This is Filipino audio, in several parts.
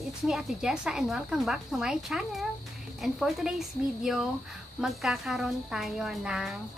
It's me, Ate Jessa, and welcome back to my channel. And for today's video, magkakaroon tayo ng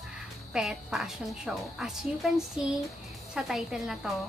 pet fashion show. As you can see sa title na to,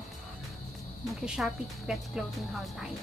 mag-Shopee pet clothing haul tayo.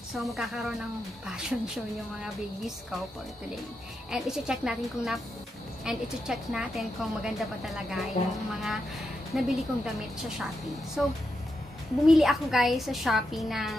So, magkakaroon ng fashion show yung mga babies ko for today. And isi-check natin kung na and isi-check natin kung maganda pa talaga yung mga nabili kong damit sa Shopee. So, bumili ako guys sa Shopee ng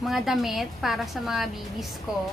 mga damit para sa mga babies ko.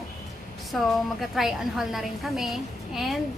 So, magka-try on haul na rin kami. And,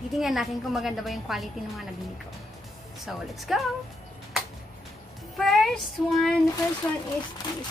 titingnan natin kung maganda ba yung quality ng mga nabili ko. So, let's go! First one, first one is this.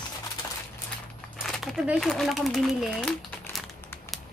Ito guys, yung una kong binili.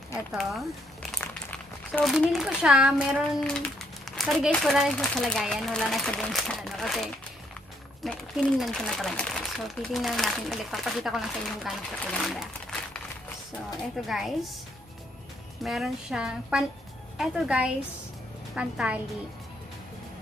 Ito. So, binili ko siya. Meron, sorry guys, wala na siya sa lagayan. Wala na siya din sa ano. Kasi, tiningnan ko na talaga ito. So, titingnan natin ulit. Papakita ko lang sa inyo gano'n siya kaganda. So, ito guys. Meron siyang, pan, ito guys, pantali.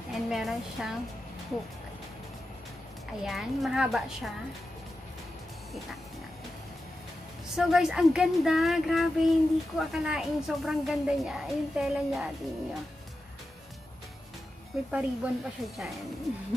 And meron siyang hook. Ayan, mahaba siya. Kita natin. So guys, ang ganda. Grabe, hindi ko akalain. Sobrang ganda niya. Yung tela niya, tingin nyo. May paribon pa siya dyan.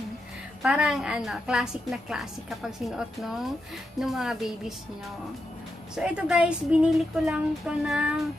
Parang ano, classic na classic kapag sinuot nung, nung mga babies nyo. So, ito guys, binili ko lang to ng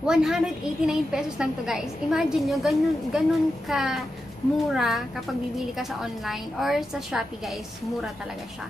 189 pesos lang to guys. Imagine nyo, ganun, ganun ka mura kapag bibili ka sa online or sa Shopee guys, mura talaga siya.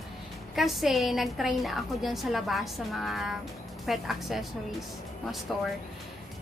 Kasi, nag-try na ako dyan sa labas sa mga pet accessories, mga store.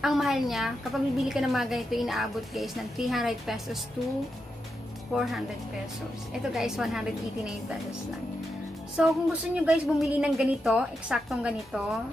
Ang mahal niya, kapag bibili ka ng mga ganito, inaabot guys ng 300 pesos to 400 pesos. Ito guys, 189 pesos lang. So, kung gusto nyo guys bumili ng ganito, eksaktong ganito,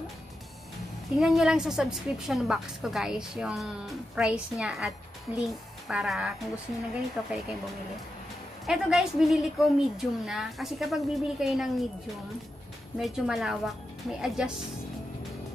tingnan nyo lang sa subscription box ko guys, yung price niya at link para kung gusto nyo ng ganito, pwede kayong bumili. Ito guys, binili ko medium na. Kasi kapag bibili kayo ng medium, medyo malawak. May adjust.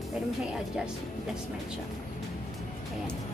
Pwede mo siyang i-adjust. Adjustment siya. Ayan.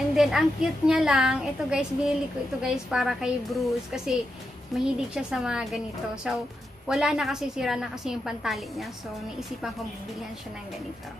And then, ang cute niya lang, ito guys, binili ko ito guys para kay Bruce. Kasi, mahilig siya sa mga ganito. So, wala na kasi, sira na kasi yung pantali niya. So, naisipan kong bibilihan siya ng ganito.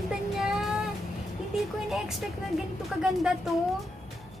ganda niya. Hindi ko ina-expect na ganito kaganda to.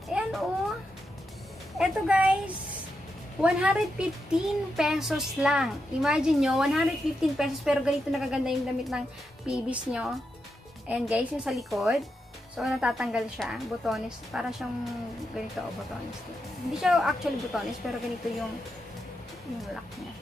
Ayan oh. Eto guys, 115 pesos lang. Imagine nyo, 115 pesos pero ganito nakaganda yung damit ng PBs nyo. And guys, yung sa likod, So, natatanggal siya. Botones. Para siyang ganito o oh, botones. Hindi siya actually botones, pero ganito yung yung lock niya.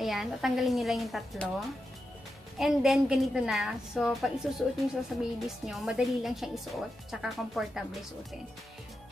Ayan. Tatanggalin niyo lang yung tatlo. And then, ganito na. So, pag isusuot niyo sa babies niyo, madali lang siyang isuot. Tsaka comfortable suotin.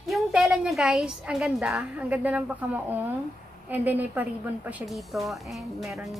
Yung tela niya, guys, ang ganda. Ang ganda ng pakamaong. And then, may paribon pa siya dito. And meron,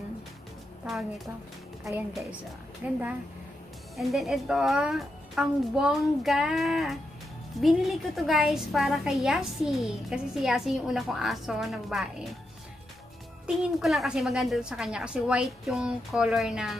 tawag nito. Ayan, guys. Oh, ganda. And then, ito, ang bongga! Binili ko to guys para kay Yasi. Kasi si Yasi yung una kong aso na babae. Tingin ko lang kasi maganda sa kanya. Kasi white yung color ng,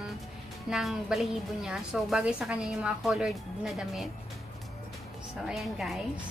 ng balahibo niya. So, bagay sa kanya yung mga colored na damit. So, ayan guys.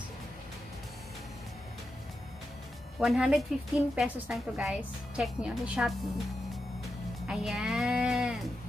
115 pesos lang to guys. Check nyo sa Shopee. Ayan.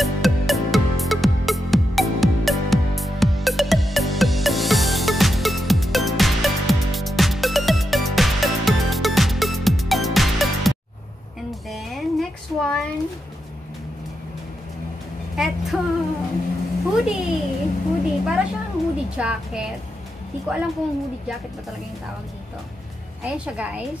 Guys.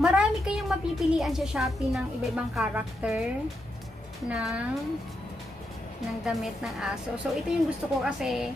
Marami kayong mapipilian sa Shopee ng iba-ibang character ng ng damit ng aso. So, ito yung gusto ko kasi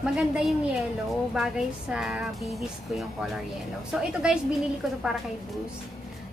maganda yung yellow. Bagay sa babies ko yung color yellow. So, ito guys, binili ko to para kay Bruce.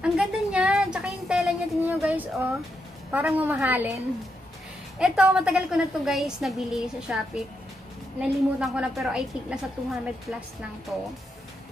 Ang ganda niya. Tsaka yung tela niya, tingnan nyo guys, oh. Parang mamahalin. Ito, matagal ko na to guys, nabili sa Shopee. Nalimutan ko na, pero I think nasa 200 plus lang to.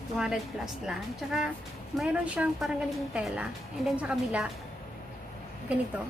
200 plus lang. Tsaka, mayroon siyang parang ganitong tela. And then sa kabila, ganito.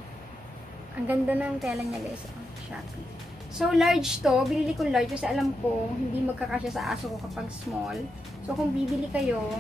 Ang ganda ng tela niya guys. Oh, Shopee. So, large to. Binili ko large kasi alam ko hindi magkakasya sa aso ko kapag small. So, kung bibili kayo,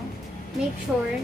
make sure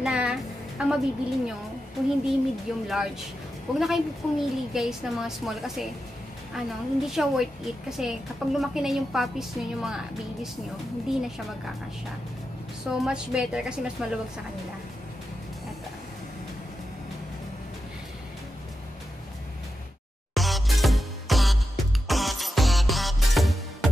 na ang mabibili nyo kung hindi medium large. Huwag na kayo pumili guys ng mga small kasi ano, hindi siya worth it kasi kapag lumaki na yung puppies nyo, yung mga babies nyo, hindi na siya magkakasya. So, much better kasi mas maluwag sa kanila.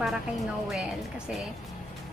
Para kay Noel. Kasi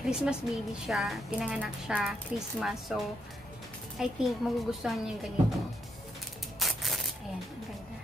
Christmas baby siya. Pinanganak siya. Christmas. So, I think magugustuhan niya yung ganito. Ayan, ang ganda.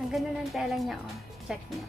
Ang ganda ng tela niya, oh. Check niya.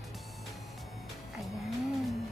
Ayan.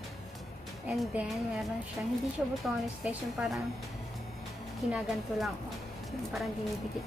And then, meron siya, hindi siya butones guys, parang ginaganto lang, oh. Parang dinidikit.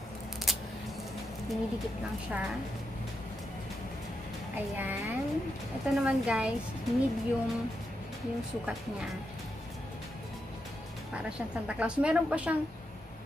Dinidikit lang siya. Ayan. Ito naman guys, medium yung sukat niya. Para siyang Santa Claus. Meron pa siyang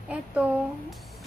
eto,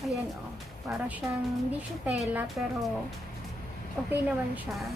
ayan oh, para siyang, hindi siya tela, pero okay naman siya.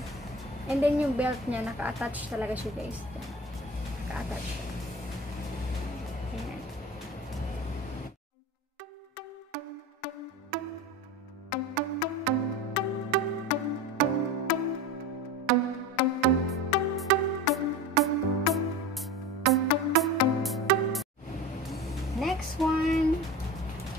And then yung belt niya, naka-attach talaga siya guys. Naka-attach. Ayan.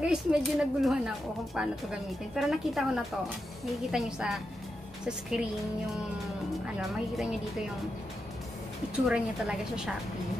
Guys, medyo naguluhan ako kung paano to gamitin. Pero nakita ko na to. Makikita nyo sa sa screen yung ano, makikita nyo dito yung itsura niya talaga sa Shopee.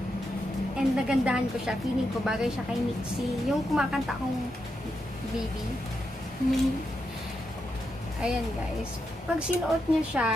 And nagandahan ko siya. Feeling ko bagay siya kay Nixie. Yung kumakanta akong baby. Ayan guys. Pag sinuot niya siya,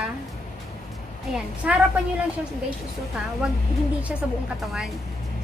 ayan, sa harapan nyo lang siya guys susot ha. Wag, hindi siya sa buong katawan.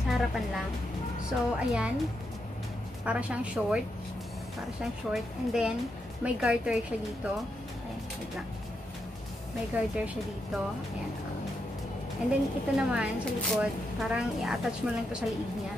Sa harapan lang. So, ayan. Para siyang short. Para siyang short. And then, may garter siya dito. Ayan, wait lang. May garter siya dito. Ayan. oh. And then, ito naman, sa likod, parang i-attach mo lang ito sa liig niya.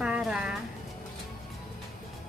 Para,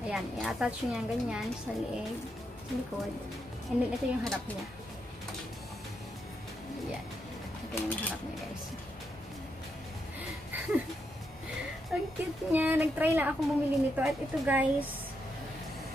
ayan, i-attach nyo yan ganyan sa liig, sa likod. And then, ito yung harap niya. Ayan. Ito yung harap niya, guys. Ang cute niya. Nag-try lang ako bumili nito. At ito, guys,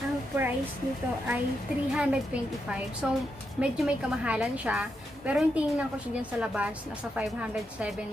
ang price nito ay 325. So, medyo may kamahalan siya. Pero yung tingnan ko siya dyan sa labas, nasa 570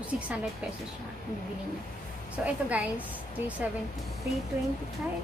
to 600 pesos siya. Ang bibili niya. So, ito guys, 370, 325?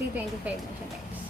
325 na siya guys.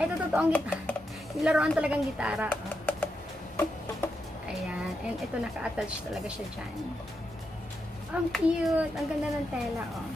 Ito, totoong gitara. Nilaruan talagang gitara. Ayan. And ito, naka-attach talaga siya dyan. Ang cute. Ang ganda ng tela, oh.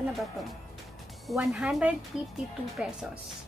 Asan na ba to? 152 pesos.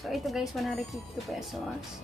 So, ito guys, 152 pesos.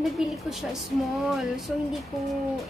Nabili ko siya small. So, hindi ko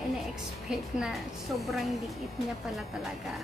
ina-expect na sobrang liit niya pala talaga.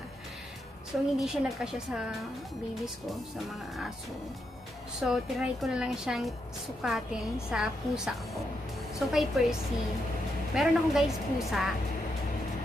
So, hindi siya nagkasya sa babies ko, sa mga aso. So, try ko na lang siyang sukatin sa pusa ko. So, kay Percy, meron ako guys pusa.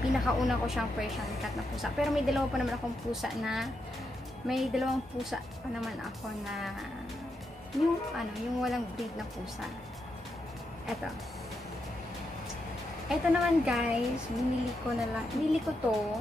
Pinakauna ko siyang Persian cat na pusa. Pero may dalawa pa naman akong pusa na may dalawang pusa pa naman ako na yung ano, yung walang breed na pusa. Eto. Eto naman guys, binili ko na lang, binili ko to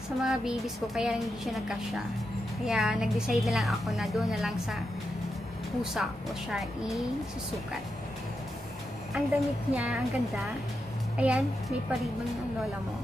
sa mga babies ko kaya hindi siya nagkasya. Kaya nag-decide na lang ako na doon na lang sa pusa ko siya isusukat. Ang damit niya, ang ganda. Ayan, may paribon ng lola mo.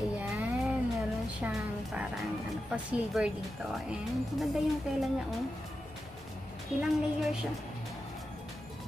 Ayan, meron siyang parang ano pa silver dito. And maganda yung tela niya oh. Ilang layer siya?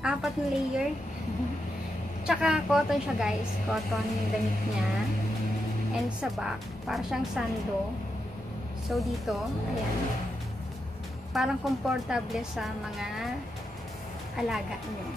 Apat na layer. Tsaka cotton siya guys. Cotton yung damit niya. And sa back, para siyang sando. So dito, ayan. Parang komportable sa mga alaga niyo.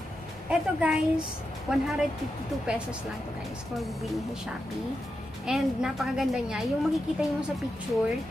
Ito guys, 152 pesos lang to guys. Kung bibili sa Shopee. And napakaganda niya. Yung makikita niyo sa picture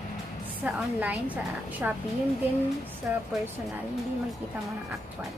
sa online, sa Shopee, yun din sa personal. Hindi makikita mo ng actual.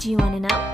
Do you want to know?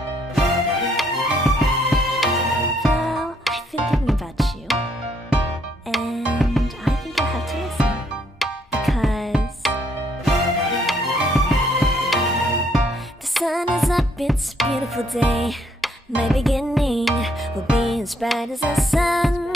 Bright as the sun.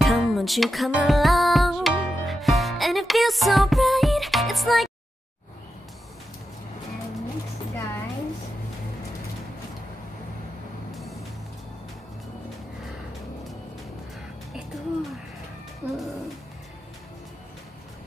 Come, won't you come along? And it feels so right. It's like And next, guys. Ito. Mm.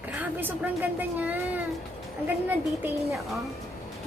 Grabe, sobrang ganda niya. Ang ganda ng detail niya, oh.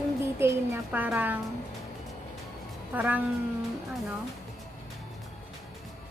Yung detail niya parang parang ano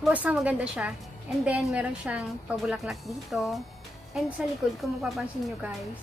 basta maganda siya. And then, meron siyang pabulaklak dito. And sa likod, kung mapapansin nyo guys,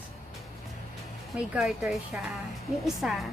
may garter siya. Yung isa,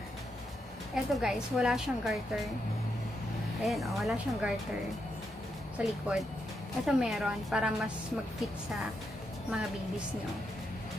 eto guys, wala siyang garter. Ayan oh, wala siyang garter sa likod. Ito meron para mas mag-fit sa mga babies nyo.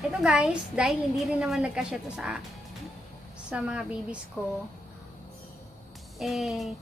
Ito guys, dahil hindi rin naman nagkasya to sa sa mga babies ko, eh,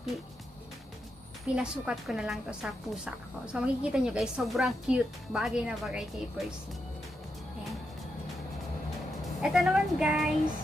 pinasukat ko na lang to sa pusa ko. So, makikita nyo guys, sobrang cute. Bagay na bagay kay Percy. Ayan. Ito naman guys,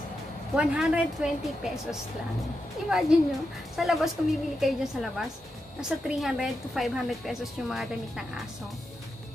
120 pesos lang. Imagine nyo, sa labas, kung bibili kayo dyan sa labas, nasa 300 to 500 pesos yung mga damit ng aso.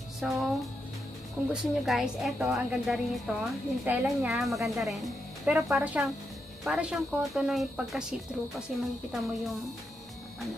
So, kung gusto nyo guys, eto, ang ganda rin ito. Yung tela niya, maganda rin. Pero para siyang, para siyang cotton na pagka see-through kasi makikita mo yung, ano,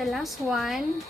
the last one,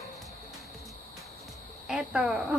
eto.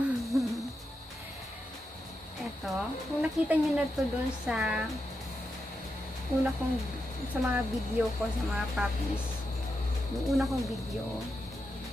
eto. Kung nakita nyo na to dun sa una kong, sa mga video ko, sa mga puppies. Yung una kong video.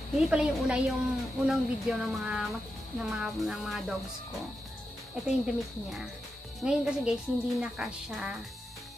Hindi pala yung una, yung unang video ng mga, ng mga, ng mga dogs ko. Ito yung damit niya. Ngayon kasi guys, hindi na kasya.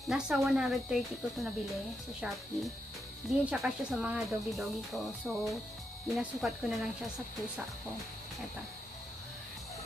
Nasa 130 ko to nabili sa Shopee di yun siya kasya sa mga doggy-doggy ko. So, pinasukat ko na lang siya sa pusa ko. Eto.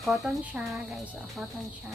Cotton siya, guys. O, cotton siya.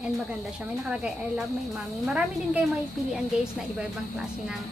And maganda siya. May nakalagay, I love my mommy. Marami din kayo pilian guys, na iba-ibang klase ng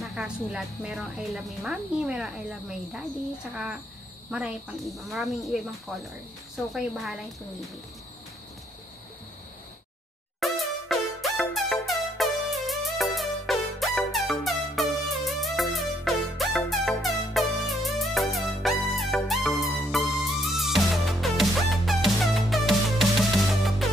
nakasulat. Merong I love my mommy, merong I love my daddy, tsaka marami pang iba. Maraming iba-ibang color. So, kayo bahala yung pumili.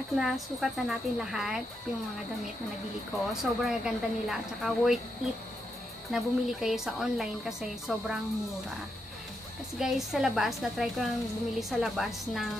At nasukat na natin lahat yung mga damit na nabili ko. Sobrang ganda nila at saka worth it na bumili kayo sa online kasi sobrang mura. Kasi guys, sa labas, na-try ko lang bumili sa labas ng,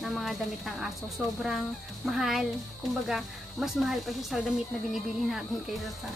ng mga damit ng aso. Sobrang mahal. Kumbaga, mas mahal pa siya sa damit na binibili natin kaysa sa...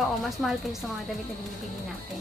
Oo, mas mahal pa siya sa mga damit na binibili natin.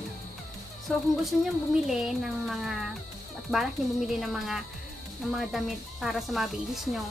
So, kung gusto niyo bumili ng mga... At balak niyo bumili ng mga ng mga damit para sa mga babies nyo,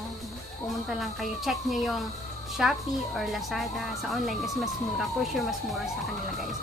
pumunta lang kayo. Check nyo yung Shopee or Lazada sa online kasi mas mura. For sure, mas mura sa kanila guys.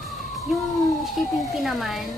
Yung shipping fee naman,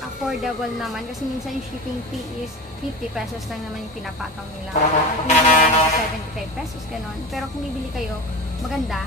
affordable naman kasi minsan yung shipping fee is 50 pesos lang naman yung pinapataw nila. At hindi naman sa 75 pesos, ganon. Pero kung bibili kayo, maganda,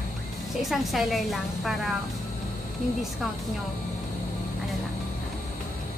sa isang seller lang para yung discount nyo, ano lang.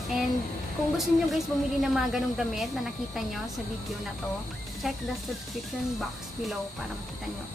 And kung gusto nyo guys bumili ng mga ganong damit na nakita nyo sa video na to, check the subscription box below para makita nyo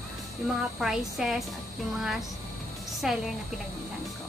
yung mga prices at yung mga seller na pinagbilan ko.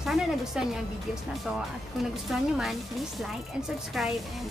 Sana nagustuhan nyo ang videos na to at kung nagustuhan nyo man, please like and subscribe and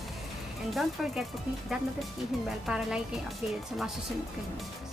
and don't forget to click that notification bell para lagi kayong updated sa mga susunod ko videos.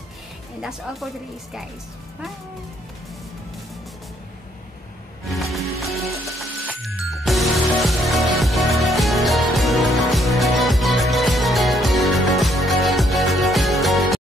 And that's all for today's guys. Bye!